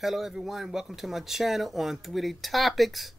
Hello everyone, welcome to my channel on 3D Topics.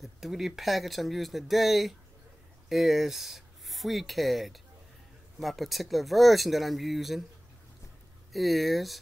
The 3D package I'm using today is FreeCAD. My particular version that I'm using is,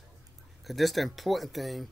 because this is the important thing,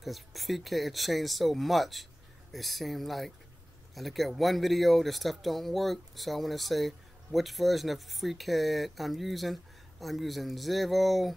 because FreeCAD changed so much, it seemed like I look at one video, the stuff don't work, so I want to say which version of FreeCAD I'm using. I'm using 0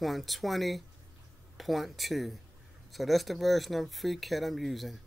0.20.2 so that's the version of FreeCAD I'm using.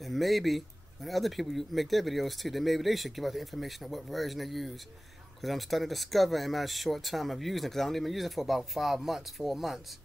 And maybe when other people make their videos too then maybe they should give out the information of what version they use. Because I'm starting to discover in my short time of using because I only been using it for about five months four months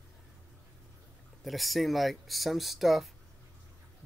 that it seemed like some stuff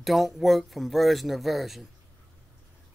don't work from version to version.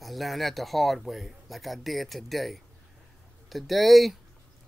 I learned that the hard way like I did today. Today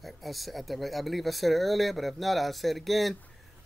I, I, I, believe I said it earlier, but if not, I'll say it again.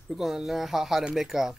We're going to learn how, how to make a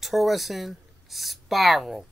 torsion spiral.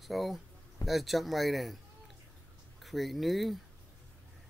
So let's jump right in. Create new.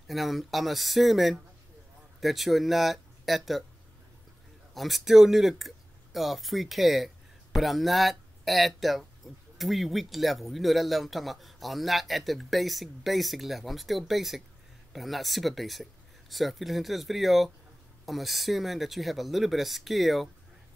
And I'm, I'm assuming that you're not at the... I'm still new to uh, FreeCAD, but I'm not at the three week level. You know that level I'm talking about. I'm not at the basic, basic level. I'm still basic, but I'm not super basic. So if you listen to this video, I'm assuming that you have a little bit of skill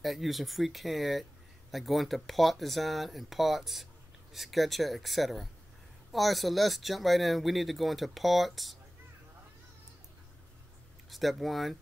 at using FreeCAD, like going to part design and parts, Sketcher, etc. Alright, so let's jump right in. We need to go into parts. Step one.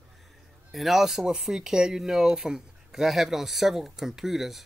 And also with FreeCAD, you know, from because I have it on several computers,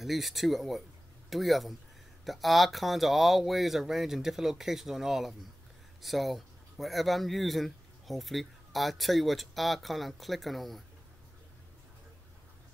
at least two, uh, what, three of them. The icons are always arranged in different locations on all of them. So whatever I'm using, hopefully, I'll tell you which icon I'm clicking on.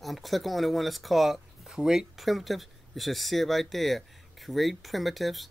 I'm clicking on the one that's called Create Primitives. You should see it right there. Create Primitives.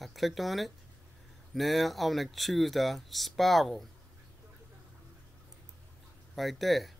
I clicked on it. Now I'm going to choose the spiral. Right there.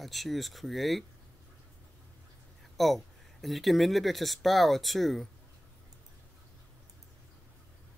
I choose Create. Oh, and you can manipulate the spiral too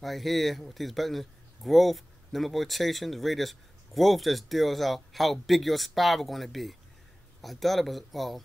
right here with these buttons. Growth number of rotations radius. Growth just deals out how big your spiral going to be. I thought it was well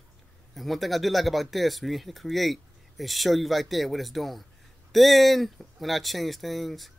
and one thing I do like about this when you hit create it show you right there what it's doing. Then when I change things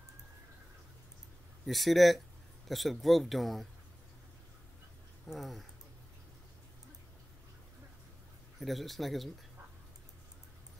you see that? That's what growth doing. Ah. it doesn't, it's like it's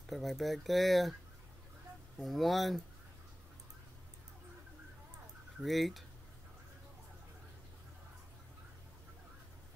put it right back there. On one create.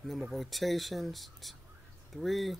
Number of rotations three.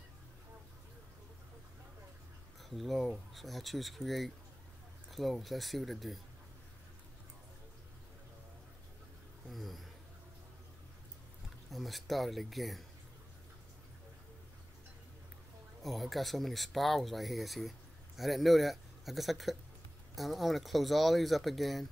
Close. I choose create close. Let's see what it do. Hmm. I'm gonna start it again. Oh I got so many spirals right here see? I didn't know that. I guess I could I'm, I'm gonna close all these up again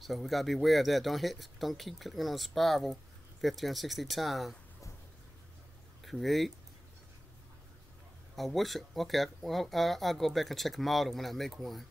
so we gotta be aware of that. Don't hit, don't keep clicking on spiral 50 and 60 times. Create. Uh, I wish, okay, well, I, I'll go back and check model when I make one.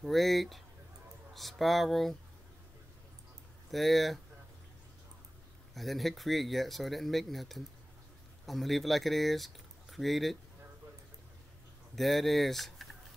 Create, spiral, there. I didn't hit create yet, so it didn't make nothing. I'm gonna leave it like it is. Create it. It is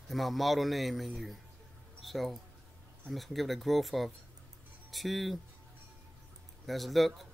in my model name menu. So I'm just gonna give it a growth of two. Let's look.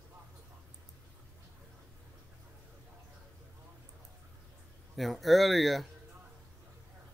Now earlier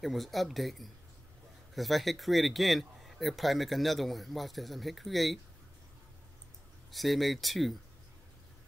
it was updating. Because if I hit create again, it'll probably make another one. Watch this. I'm hit create. See it made two.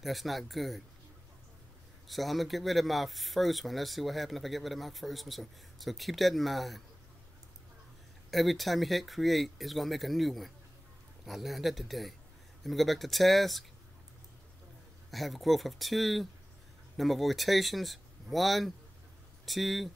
That's not good. So I'm gonna get rid of my first one. Let's see what happens if I get rid of my first one. So so keep that in mind every time you hit create, it's going to make a new one. I learned that today. Let me go back to task. I have a growth of 2. Number of rotations, 1, 2,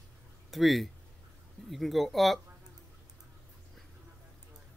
3. You can go up.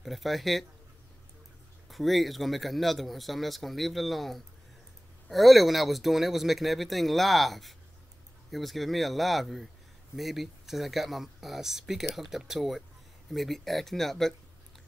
But if I hit create, it's going to make another one. So I'm just going to leave it alone. Earlier when I was doing it, it was making everything live. It was giving me a view. Maybe since I got my uh, speaker hooked up to it, it may be acting up, but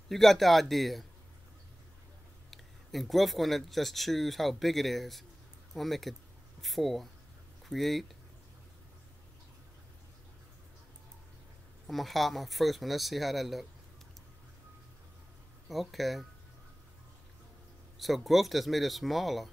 you got the idea. And growth going to just choose how big it is. I'm going to make it 4. Create. I'm going to hide my first one. Let's see how that look. Okay. So growth just made it smaller.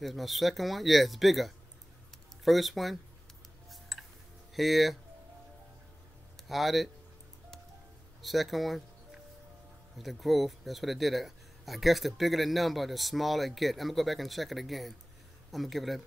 Here's my second one. Yeah, it's bigger. First one. Here. Hide it. Second one. The growth. That's what it did. I guess the bigger the number, the smaller it get. I'm to go back and check it again. I'm to give it a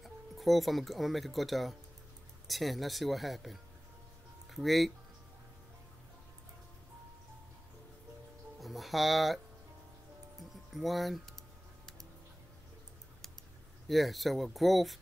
growth. I'm going to make it go to 10. Let's see what happened. Create. I'm a hard one. Yeah, so with growth,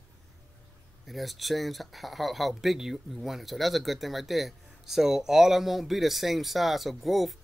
it has changed how, how, big you, you want it. So that's a good thing right there. So all of them won't be the same size. So growth,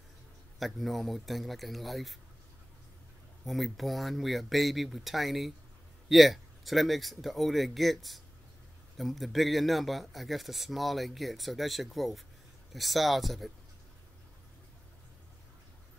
like normal thing, like in life. When we born, we a baby, we tiny. Yeah, so that makes the older it gets, the, the bigger your number, I guess the smaller it gets. So that's your growth, the size of it.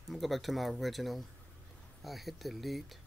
I'm gonna go back to my original. I hit delete.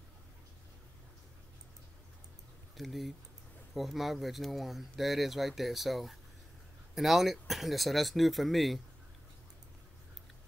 Delete. Go my original one. There it is right there. So, and I only, so that's new for me.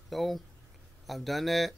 So, I've done that.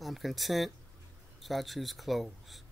I'm content. So I choose close.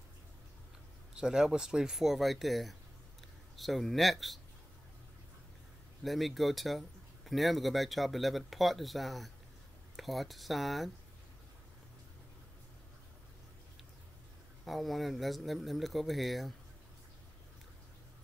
So that was straightforward right there. So next, let me go to, now we go back to our beloved part design. Part design. I want to let me look over here.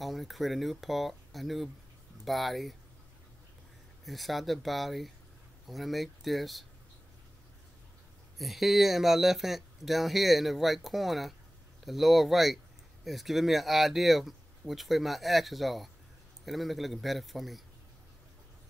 I want to create a new part, a new body. Inside the body, I want to make this. And here in my left hand, down here in the right corner, the lower right, it's giving me an idea of which way my axes are. And let me make it look better for me.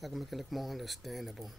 I can make it look more understandable.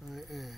Right,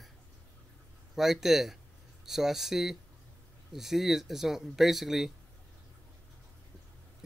right there. So I see Z is, is on basically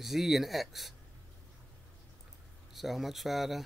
Z and X. So I'm going to try to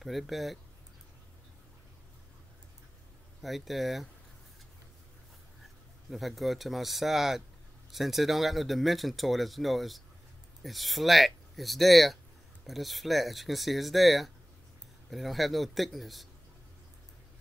put it back right there. if I go to my side, since it don't got no dimension to it, it's, you know, it's, it's flat. It's there, but it's flat. As you can see, it's there, but it don't have no thickness.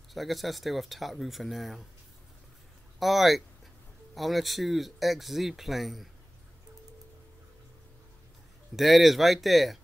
So I guess I'll stay with top view for now. Alright, I'm going to choose XZ plane. There it is right there.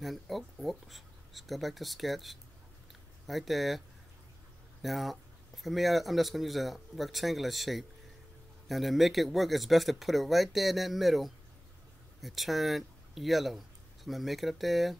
And oh, whoops. Let's go back to sketch. Right there. Now, for me, I, am just going to use a rectangular shape. Now, to make it work, it's best to put it right there in that middle and turn yellow. So I'm going to make it up there.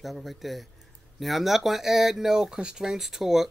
Drop it right there. Now I'm not going to add no constraints to it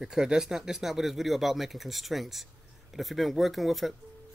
because that's not that's not what this video about making constraints. But if you've been working with a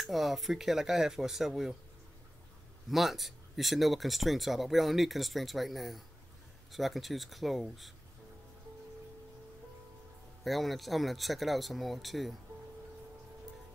uh, FreeCAD like I have for several months, you should know what constraints are. But we don't need constraints right now, so I can choose close. Wait, I want to I'm gonna check it out some more too.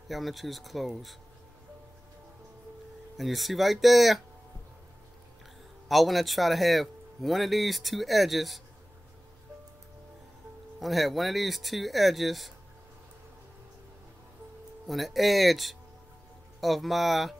Yeah, I'm gonna choose close. And you see right there, I want to try to have one of these two edges. I'm going to have one of these two edges on the edge of my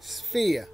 sphere.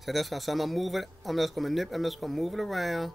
So that's why so I'm gonna move it. I'm just gonna nip. I'm just gonna move it around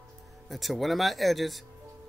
until one of my edges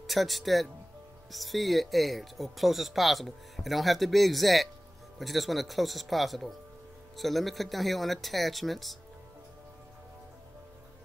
touch that sphere edge or close as possible. It don't have to be exact, but you just want it close as possible. So let me click down here on attachments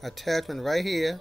attachment right here.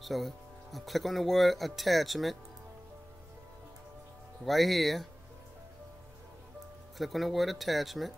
So I'll click on the word attachment right here. Click on the word attachment.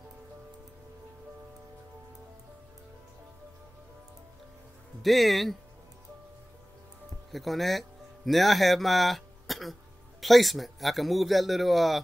Then click on that. Now I have my placement. I can move that little uh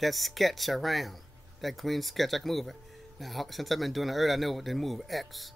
that sketch around. That green sketch, I can move it. Now, since I've been doing it earlier, I know what to move. X.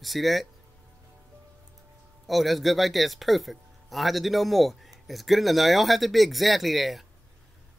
You see that? Oh, that's good right there. It's perfect. I don't have to do no more. It's good enough. Now, I don't have to be exactly there.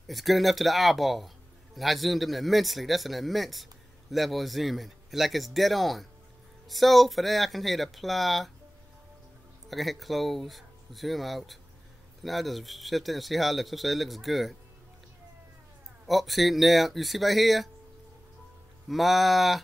It's good enough to the eyeball. And I zoomed in immensely. That's an immense level of zooming. Like it's dead on. So for that I can hit apply. I can hit close, zoom out. Now I just shift it and see how it looks. So it looks good. Oh, see now you see right here? My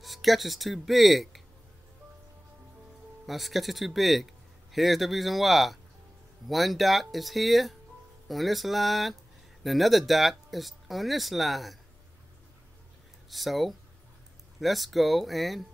sketch is too big. My sketch is too big. Here's the reason why. One dot is here on this line, and another dot is on this line. So let's go and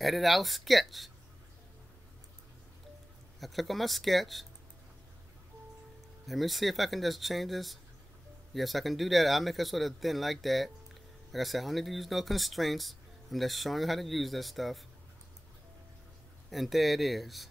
edit our sketch. I click on my sketch. Let me see if I can just change this. Yes, I can do that. I'll make it sort of thin like that. Like I said, I don't need to use no constraints. I'm just showing you how to use this stuff. And there it is.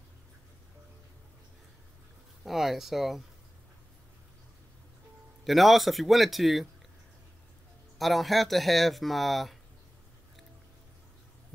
Alright, so. Then also, if you wanted to, I don't have to have my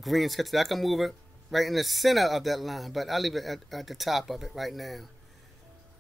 green sketch. I can move it right in the center of that line, but I'll leave it at, at the top of it right now.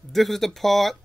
This was the part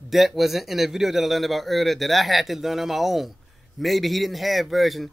that wasn't in the video that I learned about earlier that I had to learn on my own. Maybe he didn't have version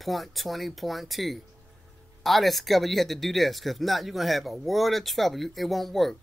0.20.2. I discovered you had to do this because if not, you're going to have a world of trouble. You, it won't work.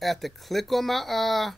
I have to click on my uh,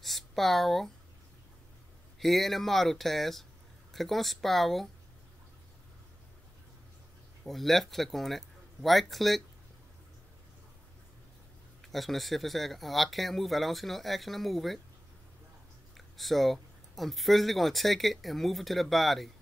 spiral here in the model task. Click on spiral or left click on it. Right click. I just want to see if it's. I can't move. I don't see no action to move it. So I'm physically going to take it and move it to the body.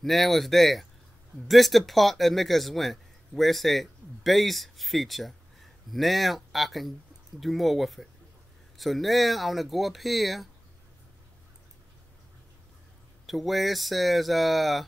Now it's there. This the part that makes us win. Where it said base feature. Now I can do more with it. So now I want to go up here to where it says uh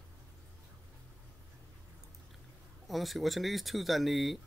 I want to see which of these tools I need.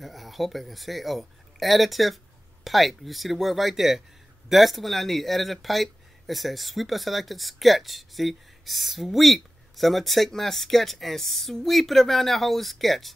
I hope I can say it. Oh, additive pipe. You see the word right there. That's the one I need. Additive pipe. It says sweep a selected sketch. See, sweep. So I'm going to take my sketch and sweep it around that whole sketch.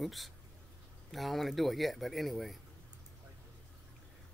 Oops. I don't want to do it yet, but anyway.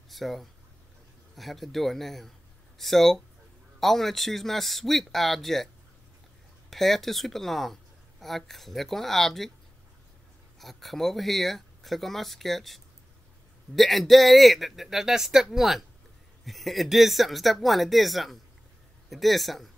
So I have to do it now. So I want to choose my sweep object. Path to sweep along. I click on object. I come over here, click on my sketch. And there it is. That's step one. It did something. Step one, it did something. It did something.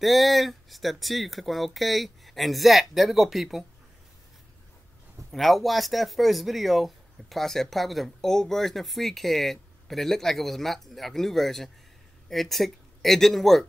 Then, step two, you click on OK. And zap. There we go, people. When I watched that first video, it probably, probably was an old version of FreeCAD, but it looked like it was my, a new version. It took, it didn't work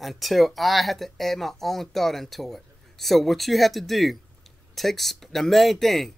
until I had to add my own thought into it. So what you have to do, take the main thing,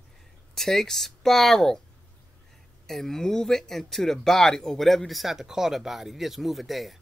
take spiral and move it into the body or whatever you decide to call the body. You just move it there.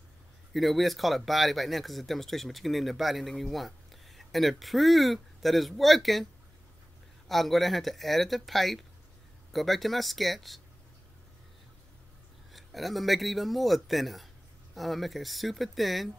You know, we just call it body right now because it's a demonstration, but you can name the body anything you want. And to prove that it's working, I can go down here to edit the pipe, go back to my sketch, and I'm going to make it even more thinner. I'm going to make it super thin,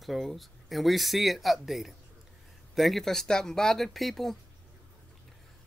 close, and we see it updated. Thank you for stopping by, good people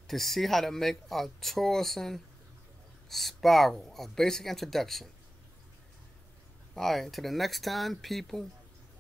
to see how to make a torsion spiral, a basic introduction. Alright, until the next time, people,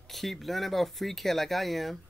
keep learning about FreeCAD like I am.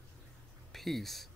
Peace.